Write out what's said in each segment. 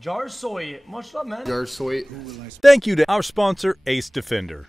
Jar soy. Much love, man. Jar. Thank you to our sponsor, Ace Defender.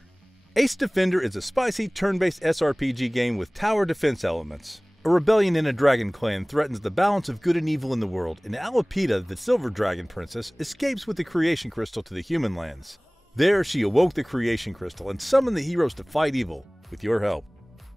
Ace Defender is a spicy turn-based SRPG game with tower defense elements. A rebellion in a dragon clan threatens the balance of good and evil in the world, and Alapita, the silver dragon princess, escapes with the creation crystal to the human lands. There, she awoke the creation crystal and summoned the heroes to fight evil, with your help.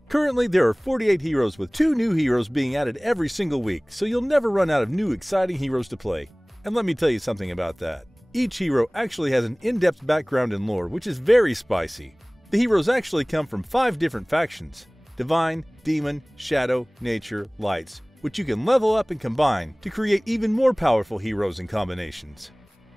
Currently, there are 48 heroes with two new heroes being added every single week, so you'll never run out of new exciting heroes to play. And let me tell you something about that. Each hero actually has an in-depth background and lore, which is very spicy. The heroes actually come from five different factions. Divine, Demon, Shadow, Nature, Lights, which you can level up and combine to create even more powerful heroes and combinations.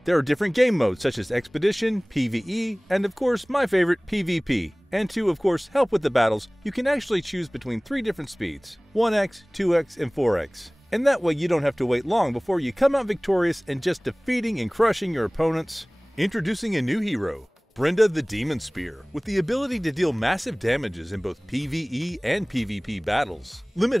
There are different game modes such as Expedition, PvE, and of course my favorite, PvP. And to, of course, help with the battles, you can actually choose between three different speeds, 1x, 2x, and 4x. And that way you don't have to wait long before you come out victorious and just defeating and crushing your opponents. Introducing a new hero, Brenda the Demon Spear, with the ability to deal massive damages in both PvE and PvP battles, limit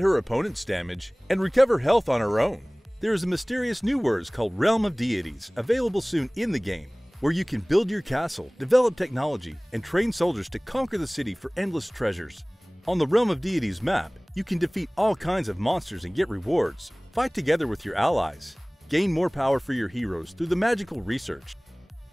her opponent's damage, and recover health on her own. There is a mysterious new words called Realm of Deities, available soon in the game, where you can build your castle, develop technology, and train soldiers to conquer the city for endless treasures. On the Realm of Deities map, you can defeat all kinds of monsters and get rewards, fight together with your allies, gain more power for your heroes through the magical research,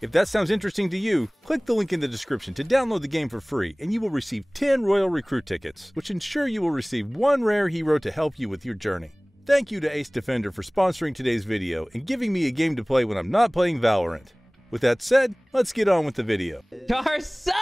if that sounds interesting to you, click the link in the description to download the game for free and you will receive 10 Royal Recruit tickets, which ensure you will receive one rare hero to help you with your journey. Thank you to Ace Defender for sponsoring today's video and giving me a game to play when I'm not playing Valorant. With that said, let's get on with the video. Garso!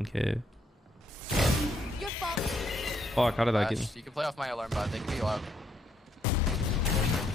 Okay. Fuck, how did that get me? You can play off my alarm bot, they can be loud.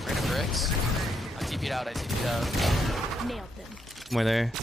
Random bricks. I TP'd out, I TP'd out. Nailed them. We're there.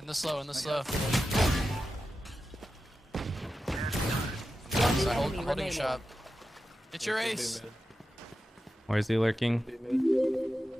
In the slow, in the slow. So hold, I'm holding shop. Get your ace. Where's he lurking?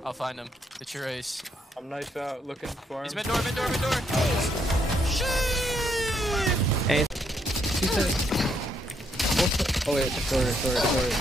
I'll find him. Get your ace. I'm knife out looking for him. He's mid door, mid door, mid door. Shit! Hey. Oh wait, sorry, sorry, sorry.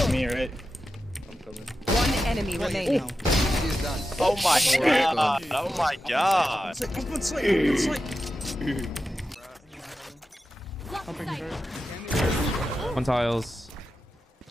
Not me, right? I'm coming. One enemy remaining. Oh my god! Oh my god! One tiles.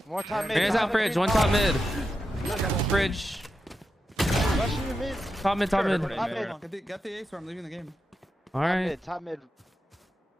More time mid. Hands out fridge. One top mid. Fridge. Top mid, top mid. Get the, get the ace or I'm leaving the game. Alright. Top mid.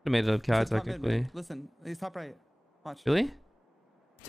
I made it up cat Top mid, technically. Listen, he's top right. Watch. Really?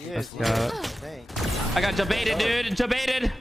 Yes. That's I got debated, oh. dude. Debated.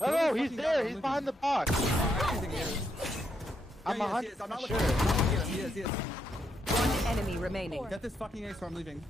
Oh no, he's there. He's behind the box. I'm a Yeah, he is, I'm not sure. looking. He is, he is. One enemy remaining. Get this fucking ace or I'm leaving.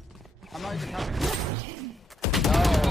I'm not even counting.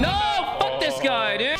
No! Fuck this guy, dude.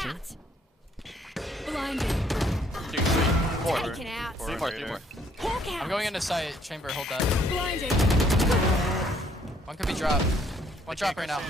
Blinded. Two, three, four. Taken. Three more, three more. Hawk out. I'm going into site chamber, hold that. Blinded. One could be dropped. One drop right now.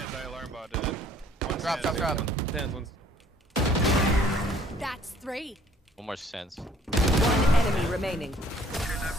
Drop, drop, drop. Stands, one's- That's three. One more sense. One enemy remaining.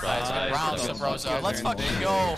Guys, good round, Subroza. Let's fucking go.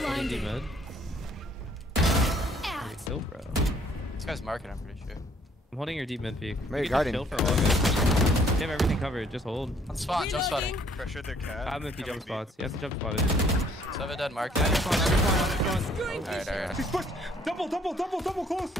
Blinded. mid. Out. Kill, bro. This guy's marking, I'm pretty sure. I'm holding your deep mid peak. Mary You guarding. Chill for a while, guys. You have everything covered. Just hold. On spot, jump spotting. Pressure their cat. I'm if he jump spots. He has to jump spot it. Seven dead market. Alright, alright. He's pushed. Double, double, double, double close.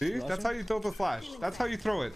See? That's how you throw the flash. That's how you throw it.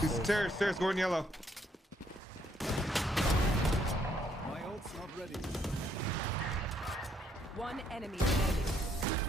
He's stairs, stairs, going yellow. My ult's not ready. One enemy remaining.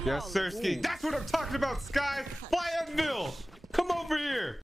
Yes, sir, Ski. That's what I'm talking about, Sky. Buy a mill. Come over here.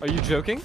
Are you joking?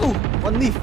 Ooh, one leaf.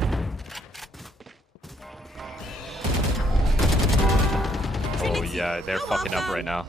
Oh yeah, they're fucking up right now.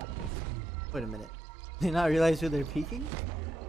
Wait a minute. They not realize who they're peeking?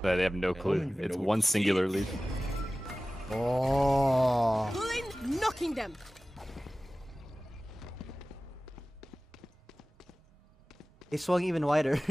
But they have no clue. It's one singular lead. Oh. Pulling, knocking them. They swung even wider.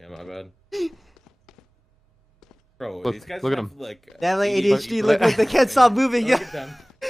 Yeah, my bad. Bro, Look- these guys look at have, him. like They have like ADHD. Look, look, they can't stop moving. Look at them.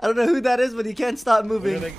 I don't know who that is, but he can't stop What are moving. they-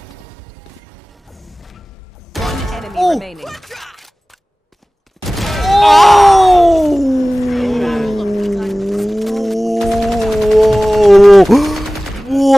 One enemy Oh! remaining. Oh!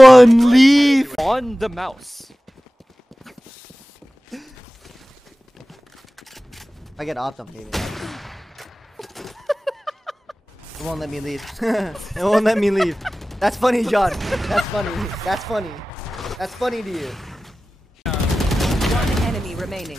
One leaf. On the mouse. I get opt, I'm leaving. it won't let me leave. it won't let me leave. That's funny, John. That's funny. That's funny. That's funny to you. One enemy remaining.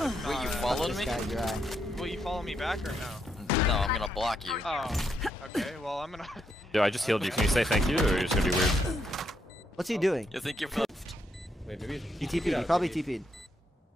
Wait, you followed me? guy. Will you follow me back or no? No, I'm gonna block you. Oh, okay. Well, I'm gonna. Yo, I just healed you. Can you say thank you, or you're just gonna be weird? What's he doing? You think you're Wait, maybe He TP'd. He probably TP'd.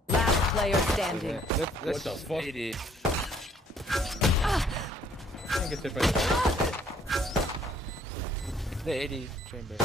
Last player standing. What the fuck? 80. Someone gets hit by the The 80 chamber.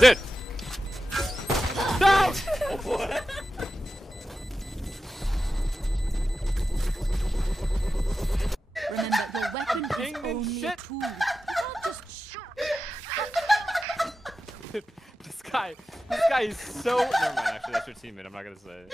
Dude! Remember, oh, Oh, is only a tool. This guy, this guy is so. Never mind. Actually, that's your teammate. I'm not gonna say.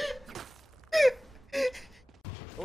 it. Oh,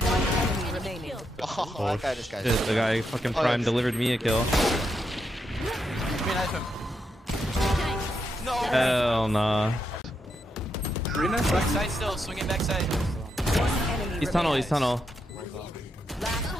One enemy remaining. Oh, that guy just got Shit, the guy fucking oh, prime delivered me a kill. Hell nah. Backside still, swinging backside. He's tunnel, he's tunnel.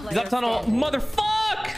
Last He's up tunnel. standing. Motherfuck!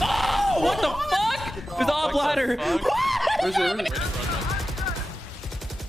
Oh, what the fuck? There's all bladder. I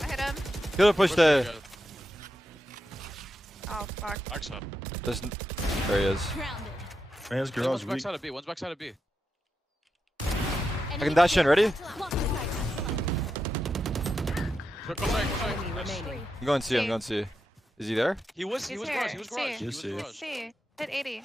hit him. Gonna push the. Oh, fuck. There's. There he is. Man's girl's weak. backside of B, one's backside of B. I can dash in. Ready? Enemy remaining. I'm going C. I'm going C. Is he there? He was, he He's was here. garage, he was garage, he was see. garage. C. Hit 80.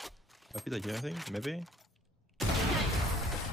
I feel like anything, maybe.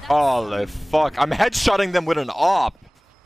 Holy fuck! I'm headshotting them with an op.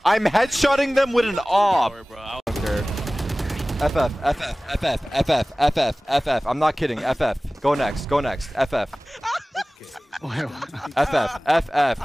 I'm headshotting them with an op. FF, FF, FF, FF, FF, FF. I'm not kidding. FF. Go next. Go next. FF. FF. FF.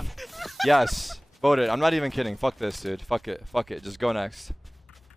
Yes. Vote it. I'm not even kidding. Fuck this, dude. Fuck it. Fuck it. Just go next.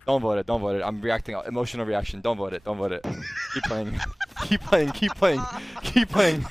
Don't vote it. Don't vote it. I'm reacting. Emotional reaction. Don't vote it. Don't vote it. Keep playing. keep playing. Keep playing. Keep playing.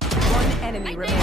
One enemy remaining.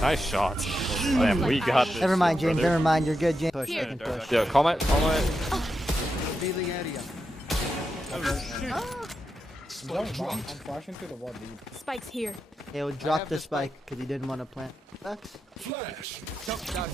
Nice shot. Damn, we got this. Never mind, James. brother. Never mind. You're good, James. Push. I Here. can push. Yo, call my, call my. Healing area. I'm flashing through the wall deep. Spikes here. He'll drop the spike because he didn't want to plant. Sucks. Jump down.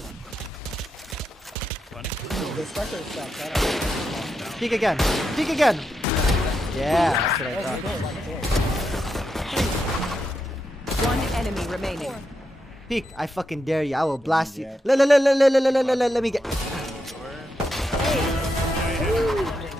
Peek again. Peek again. Yeah, that's what I thought. One enemy remaining. Peek, I fucking dare you. I will blast you. Let me get.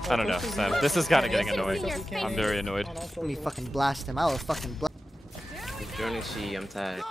I don't know, Sam. This is kind of getting annoying. I'm very annoyed. Let me fucking blast him. I will fucking blast. Journey, she, I'm tired.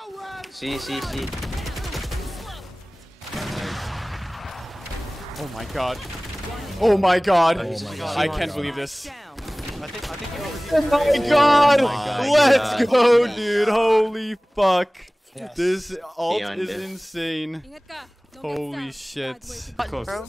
See, see, see. Oh my god. Oh my god. I can't believe this. Down. Oh my god! Let's go, dude. Holy fuck. This ult Beyond is it. insane. Holy shit. Close. bro.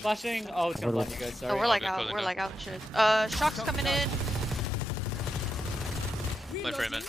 Flashing. Oh, it's gonna block you guys. Oh, we're like out. We're like out. Shit. Uh, shock's coming in. My frame in.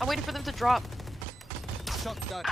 I'm waiting for them to drop. Shot done.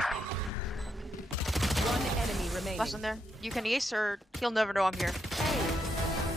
One enemy remaining. Last in there. You can ace or he'll never know I'm here.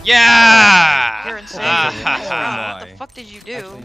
Yeah! You're insane. Ah. what the fuck did you do?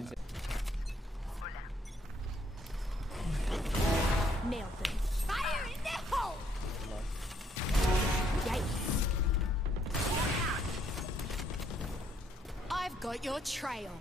Nailed them. Fire in the hole. Yikes. I've got your trail.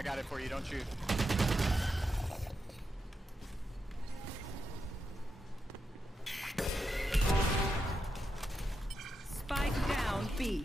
I got it for you. Don't shoot. Spike down B.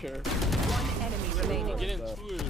Sure. One enemy remaining. Get into it.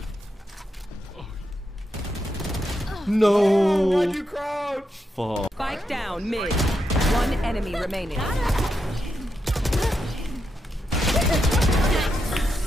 No. Why'd you crouch? Fuck. Spike down mid. One enemy remaining.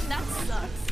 That sucks.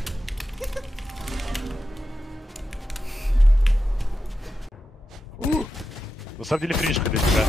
Засадили фришку для тебя.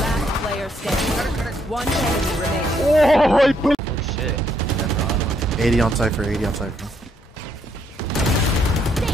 Last player standing. One enemy remaining. Ой, блин. 80 on Cypher, 80 on Cypher.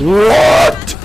What?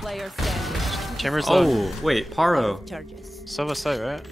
Player standing. Chambers Oh, low. wait, Paro. Charges. Silva sight, right?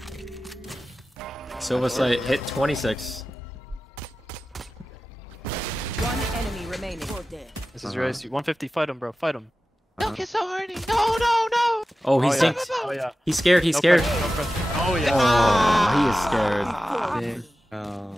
Silva sight hit 26. This is uh-huh. race. 150. Fight him, bro. Fight him. Don't uh-huh. get so horny. No, no, no. Oh, he oh, yeah. sinks. Oh yeah. He's scared, he's No scared. pressure, no pressure. Oh yeah. Oh, he is scared. Oh, Um,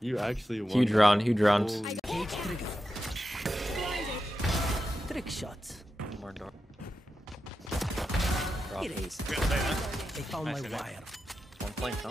you actually won. Huge round, huge round. Trick shots. More door. It is. They found my wire. One flank, no?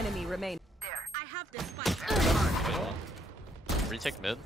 Enemy remaining. I have this fight. Retake mid.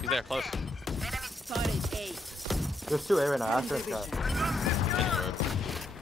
He's there, close. Spotted A. There's two A right now. After it's got.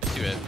Let's do it.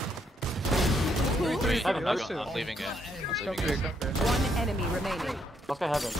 Wait, I'm, not going, I'm leaving it. I'm leaving it. One enemy remaining. Let's go heaven.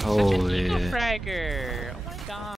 Holy. Fragger. Oh my god.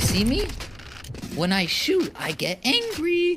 See me? When I shoot, I get angry.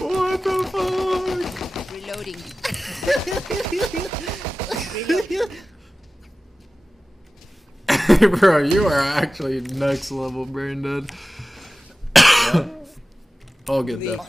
What the fuck? Reloading. Bro, you are actually next level, Brandon. All good though.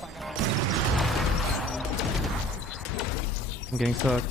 I'm getting sucked.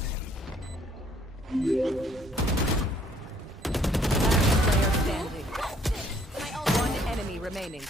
Remaining.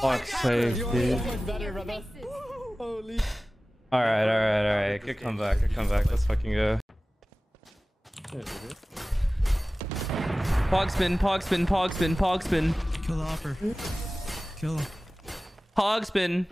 Fuck sake, dude. Alright, alright, alright. Good comeback, good comeback. Let's fucking go. Pog spin, pog spin, pog spin, pog spin. Kill the upper. Kill him. Pog spin.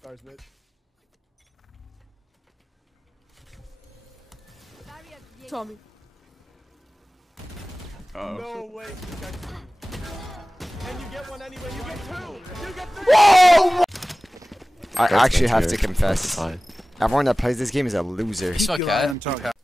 Stars mid. Tommy. Oh, no way. you got two. And you get one anyway. You get two. You get three. Whoa! I That's actually have to weird. confess. Everyone that plays this game is a loser. You smell cat?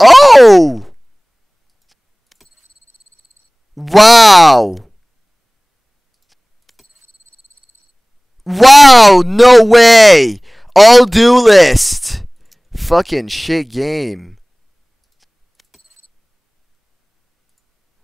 Oh! Wow! Wow! No way! All do duelist! Fucking shit game.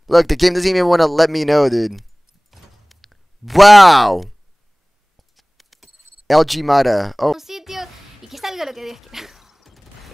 Look, the game doesn't even want to let me know, dude. Wow! LG Mata. Oh. Un sitio y que salga lo que Dios quiera.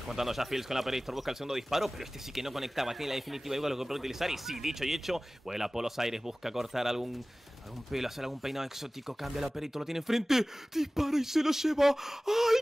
Contando ya Fields con la Peristor, busca el segundo disparo, pero este sí que no conectaba, tiene la definitiva igual lo que puede utilizar y sí, dicho y hecho, vuela por los aires, busca cortar algún algún pelo, hacer algún peinado exótico, cambia la Perito, lo tiene enfrente, dispara y se lo lleva. ¡Ay,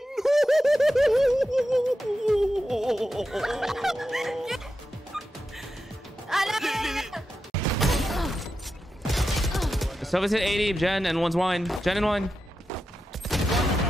Silva's hit 80, Jen, and one's wine. Jen and wine.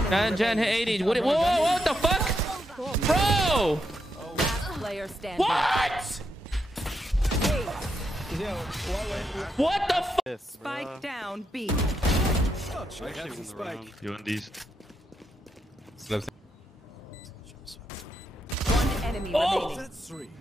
Jen, Jen hit 80. What, whoa, whoa, what the fuck? Bro! What? What the fuck? Spike down B. You want these? One enemy Oh! remaining.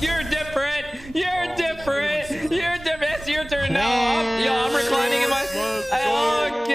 You're different. You're oh, different. You're different. It's your turn now. I'm, yo, I'm reclining in my. Okay.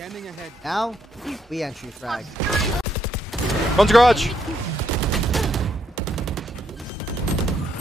Standing ahead. Now, we entry frag. One's garage.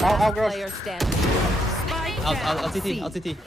Last player standing. Spike Out, down out, out CT, C. out CT.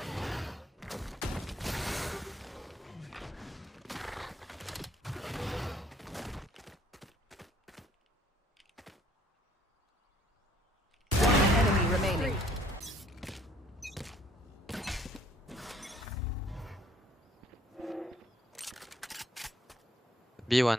B1.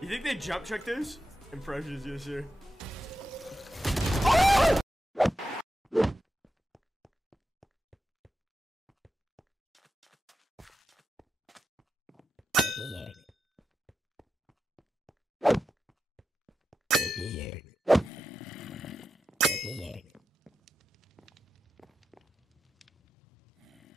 You think they jump check this? Impressions, yes, sir.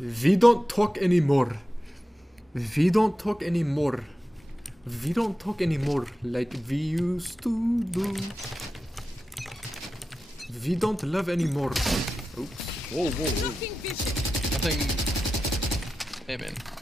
We don't talk anymore. We don't talk anymore. We don't talk anymore like we used to do. We don't love anymore. Oops. Whoa, whoa, whoa. Nothing. Hey, man.